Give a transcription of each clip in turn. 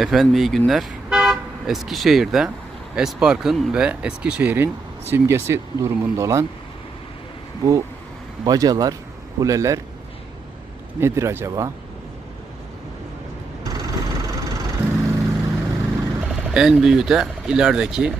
Efendim iyi günler. Eskişehir'de Espark'ın ve Eskişehir'in simgesi durumunda olan bu bacalar, kuleler nedir acaba? En büyüğü de ilerideki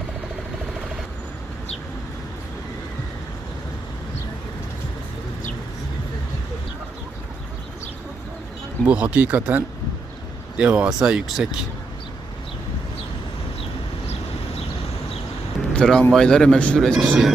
Bu hakikaten devasa yüksek. Tramvayları meşhur Eskişehir.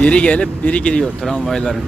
Biri gelip biri gidiyor tramvayların.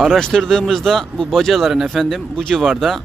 Araştırdığımızda bu bacaların efendim bu civarda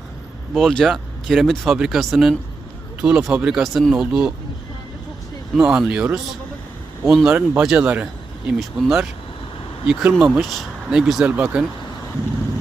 bolca kiremit fabrikasının, tuğla fabrikasının olduğunu anlıyoruz. Onların bacaları imiş bunlar. Yıkılmamış. Ne güzel bakın.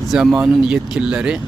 Zamanın yetkilileri.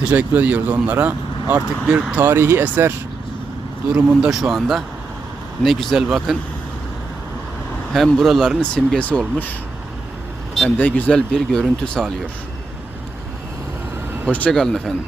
Teşekkür ediyoruz onlara. Artık bir tarihi eser durumunda şu anda. Ne güzel bakın. Hem buraların simgesi olmuş hem de güzel bir görüntü sağlıyor. Hoşçakalın efendim.